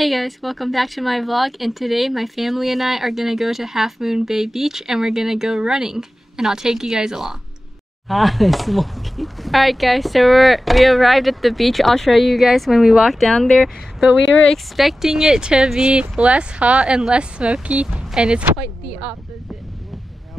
Hey guys, welcome back to my vlog and today my family and I are gonna go to Half Moon Bay Beach and we're gonna go running and I'll take you guys along. Hi, Smokey. Alright guys, so we're, we arrived at the beach. I'll show you guys when we walk down there. But we were expecting it to be less hot and less smoky and it's quite the opposite.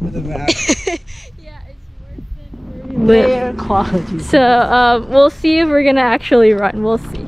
yeah, it's worse than where we live. So um, we'll see if we're gonna actually run. We'll see.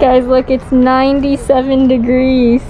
Guys, look, it's 97 degrees.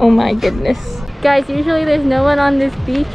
Oh my goodness. Guys, usually there's no one on this beach,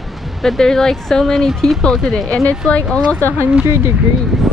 but there's like so many people today, and it's like almost 100 degrees.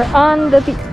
We're on the beach.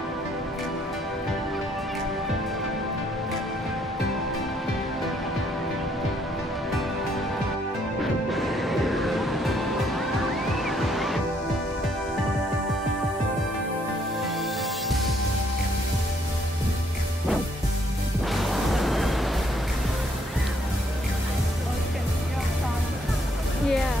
Yeah,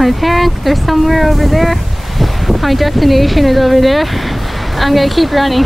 my parents. They're somewhere over there. My destination is over there. I'm gonna keep running.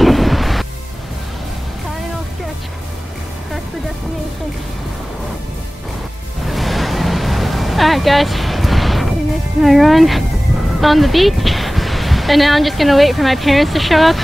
Final stretch. That's the destination. Alright guys, finished my run on the beach. And now I'm just gonna wait for my parents to show up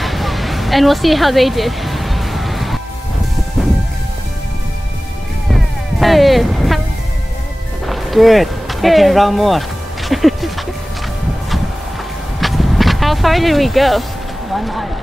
and we'll see how they did. Hey, how- Good. I can run more. how far did we go? One mile.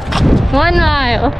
One mile.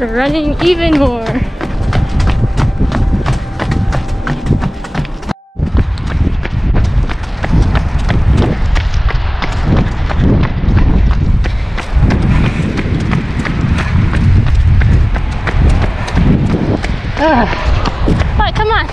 We're running even more. Ugh. What? Come on.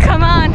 Come on.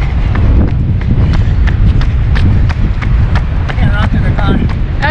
can run to the car.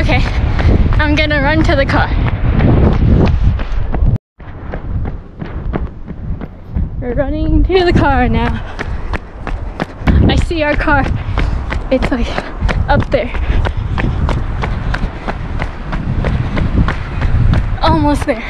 Okay, I'm gonna run to the car. We're running to the car now. I see our car. It's like up there. Almost there.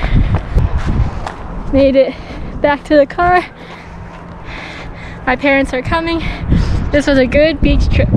Made it back to the car. My parents are coming This was a good beach trip.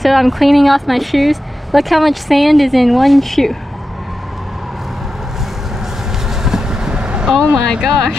So I'm cleaning off my shoes. Look how much sand is in one shoe. Oh my gosh.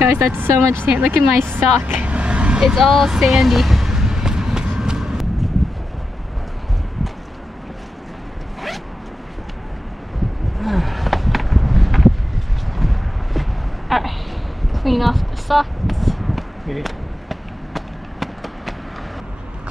Guys, that's so much sand. Look at my sock. It's all sandy.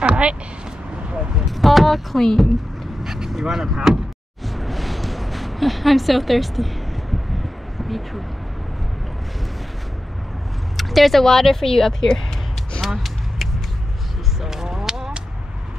Alright, all clean. You want a towel? I'm so thirsty. Me too. There's a water for you up here.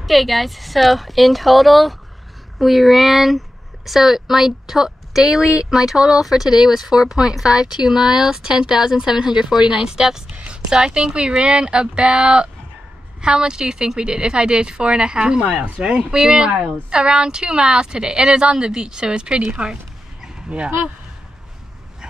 Okay guys, so in total we ran so my to- daily my total for today was 4.52 miles, 10,749 steps. So I think we ran about how much do you think we did? If I did four and a half, Two miles, right? We Two ran- miles. around two miles today, and it's on the beach, so it's pretty hard. Yeah.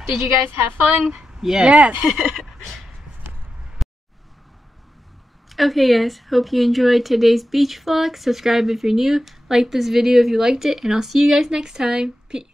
Did you guys have fun? Yes. Okay guys, hope you enjoyed today's beach vlog. Subscribe if you're new, like this video if you liked it, and I'll see you guys next time. Peace.